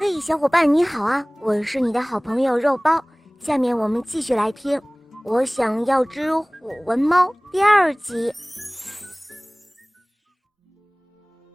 嘿，小伙伴你好啊！我是你的好朋友肉包。下面我们继续来听《我想要只虎纹猫》第二集。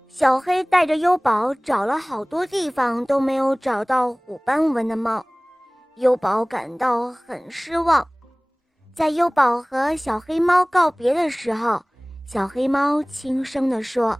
小黑带着优宝找了好多地方，都没有找到虎斑纹的猫，优宝感到很失望。在优宝和小黑猫告别的时候，小黑猫轻声地说：“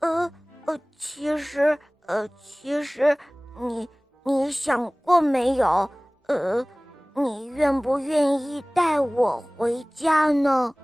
呃呃，其实……”呃，其实你你想过没有？呃，你愿不愿意带我回家呢？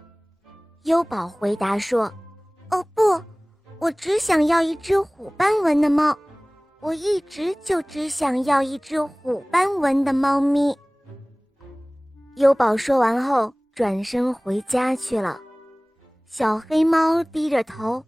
优宝回答说：“哦不，我只想要一只虎斑纹的猫，我一直就只想要一只虎斑纹的猫咪。”优宝说完后，转身回家去了。小黑猫低着头，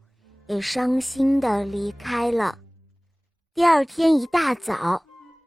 也伤心的离开了。第二天一大早，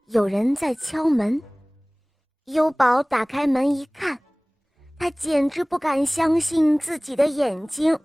有人在敲门。优宝打开门一看，他简直不敢相信自己的眼睛。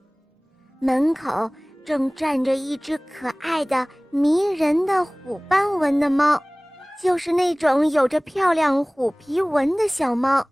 门口正站着一只可爱的、迷人的虎斑纹的猫，就是那种有着漂亮虎皮纹的小猫。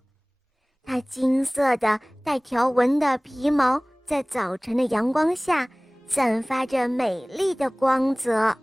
它金色的带条纹的皮毛在早晨的阳光下散发着美丽的光泽。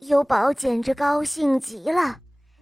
优宝简直高兴极了，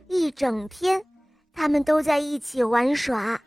一整天，他们都在一起玩耍。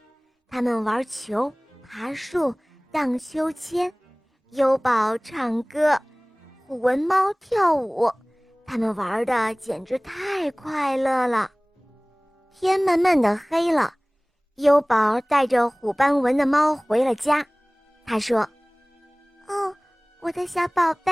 他们玩球、爬树、荡秋千，优宝唱歌，虎纹猫跳舞，他们玩的简直太快乐了。天慢慢的黑了，优宝带着虎斑纹的猫回了家。他说：“哦，我的小宝贝。”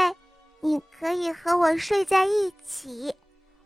你可以和我睡在一起，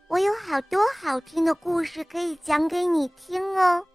我有好多好听的故事可以讲给你听哦。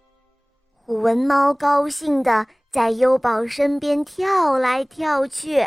虎纹猫高兴地在优宝身边跳来跳去。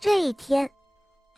这一天，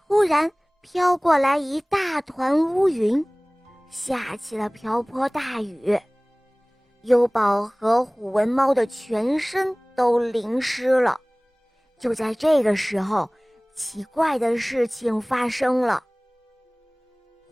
突然飘过来一大团乌云，下起了瓢泼大雨，优宝和虎纹猫的全身都淋湿了。就在这个时候。奇怪的事情发生了，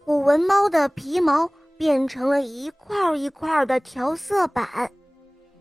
虎纹猫的皮毛变成了一块一块的调色板，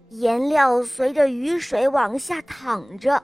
颜料随着雨水往下淌着，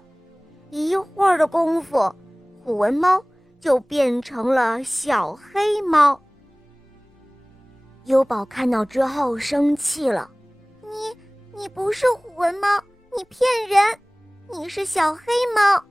一会儿的功夫，虎纹猫就变成了小黑猫。优宝看到之后生气了：“你，你不是虎纹猫，你骗人，你是小黑猫。”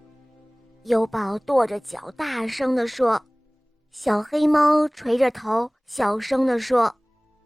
优宝跺着脚，大声地说：“小黑猫垂着头，小声地说：‘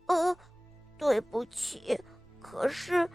呃，对不起，可是，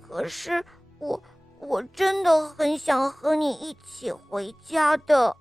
可是我我真的很想和你一起回家的。’”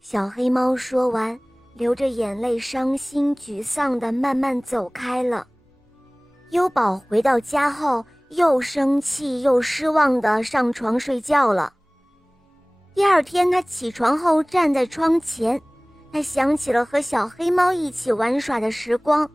小黑猫说完，流着眼泪，伤心沮丧地慢慢走开了。优宝回到家后，又生气又失望地上床睡觉了。第二天，他起床后站在窗前，他想起了和小黑猫一起玩耍的时光。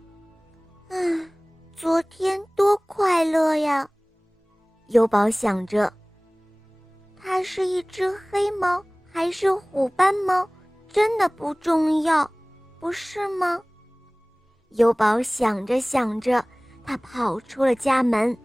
嗯，昨天多快乐呀！优宝想着。它是一只黑猫还是虎斑猫，真的不重要，不是吗？优宝想着想着，他跑出了家门。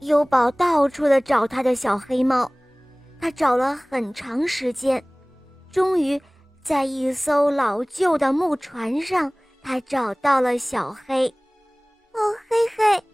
优宝到处的找他的小黑猫。他找了很长时间，终于在一艘老旧的木船上，他找到了小黑。哦，嘿嘿，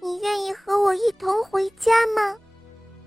你愿意和我一同回家吗？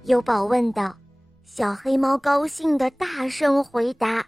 优宝问道。小黑猫高兴地大声回答：“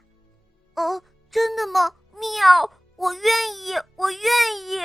哦，真的吗？喵，我愿意，我愿意。”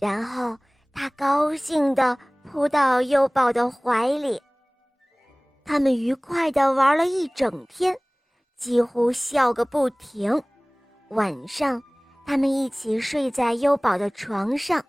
然后他高兴地扑到优宝的怀里。他们愉快地玩了一整天，几乎笑个不停。晚上，他们一起睡在优宝的床上，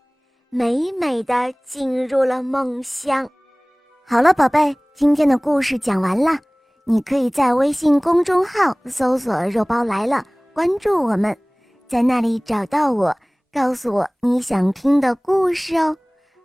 美美的进入了梦乡。好了，宝贝，今天的故事讲完了。你可以在微信公众号搜索“肉包来了”，关注我们，在那里找到我，告诉我你想听的故事哦。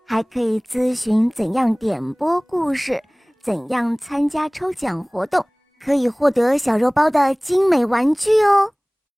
还可以咨询怎样点播故事。怎样参加抽奖活动，可以获得小肉包的精美玩具哦！